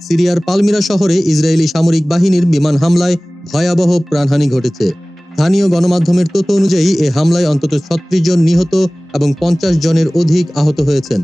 সিরিয়ার পালমিরা শহরে ইসরায়েলি সামরিক বাহিনীর বিমান হামলায় ভয়াবহ প্রাণহানি ঘটেছে। স্থানীয় গণমাধ্যমের তথ্য অনুযায়ী, এ হামলায় অন্তত ছত্রিশ জন নিহত এবং পঞ্চাশ জনের অধিক আহত হয়েছেন।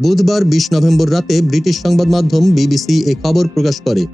বুধবার বিশ নভেম্বর রাতে ব্রিটিশ সংবাদ মাধ্যম বিবিসি এ খবর প্রকাশ করে।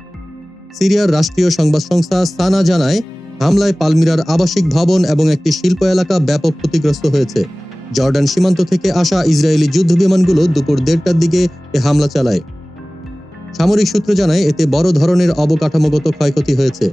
সিরিয়ার রাষ্ট্রীয় সংবাদ সংস্থা সানা জানায়, হামলায় পালমিরার আবাসিক ভবন এবং একটি শিল্প এলাকা ব্যাপক ক্ষতিগ্রস্ত হয়েছে। জর্ডান সীমান্ত থেকে আসা ইসরায়েলি যুদ্ধ বিমানগুলো দুপুর দেড়টার দিকে এ হামলা চালায়। সামরিক সূত্র জানায়, এতে বড় ধরনের অবকাঠামোগত ক্ষয়ক্ষতি হয়েছে।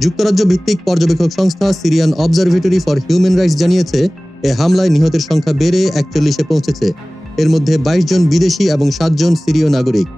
যুক্তরাজ্য ভিত্তিক পর্যবেক্ষক সংস্থা Syrian Observatory for Human Rights জানিয়েছে, এ হামলায় নিহতের সংখ্যা বেড়ে একচল্লিশে পৌঁছেছে। এর মধ্যে বাইশ জন বিদেশি এবং সাতজন সিরীয় নাগরিক।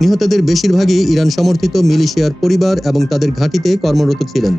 নিহতদের বেশিরভাগই ইরান সমর্থিত মিলিশিয়ার পরিবার এবং তাদের ঘাঁটিতে কর্মরত ছিলেন।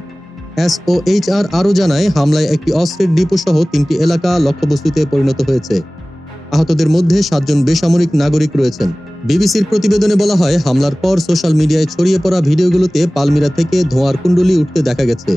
এসওএইচআর আরও জানায়, হামলায় একটি অস্ত্রের ডিপো সহ তিনটি এলাকা লক্ষ্যবস্তুতে পরিণত হয়েছে। আহতদের মধ্যে সাতজন বেসামরিক নাগরিক রয়েছেন। বিবিসির প্রতিবেদনে বলা হয়, হামলার পর সোশ্যাল মিডিয়ায় ছড়িয়ে পড়া ভিডিওগুলোতে পালমিরা থেকে ধোঁয়ার কুণ্ডলি উঠতে দেখা গেছে।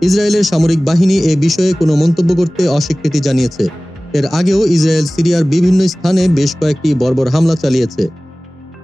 ইসরায়েলের সামরিক বাহিনী এ বিষয়ে কোনো মন্তব্য করতে অস্বীকৃতি জানিয়েছে। এর আগেও ইসরায়েল, সিরিয়ার বিভিন্ন স্থানে বেশ কয়েকটি বর্বর হামলা চালিয়েছে।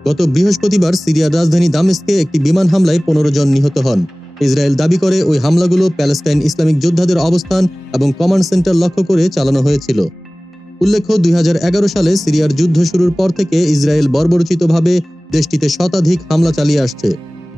গত বৃহস্পতিবার সিরিয়ার রাজধানী দামেস্কে একটি বিমান হামলায় পনেরো জন নিহত হন। ইসরায়েল দাবি করে, ওই হামলাগুলো প্যালেস্টাইন ইসলামিক যোদ্ধাদের অবস্থান এবং কমান্ড সেন্টার লক্ষ্য করে চালানো হয়েছিল। উল্লেখ্য, দুই হাজার এগারো সালে সিরিয়ার যুদ্ধ শুরুর পর থেকে ইসরায়েল বর্বরচিতভাবে দেশটিতে শতাধিক হামলা চালিয়ে আসছে।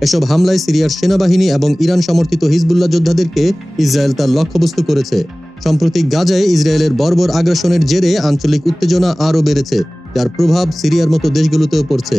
এসব হামলায় সিরিয়ার সেনাবাহিনী এবং ইরান সমর্থিত হিজবুল্লাহ যোদ্ধাদেরকে ইসরায়েল তার লক্ষ্যবস্তু করেছে। সম্প্রতি গাজায় ইসরায়েলের বর্বর আগ্রাসনের জেরে আঞ্চলিক উত্তেজনা আরও বেড়েছে, যার প্রভাব সিরিয়ার মতো দেশগুলোতেও পড়ছে।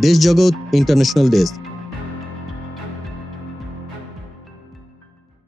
দেশ জগৎ ইন্টারন্যাশনাল ডেস্ক।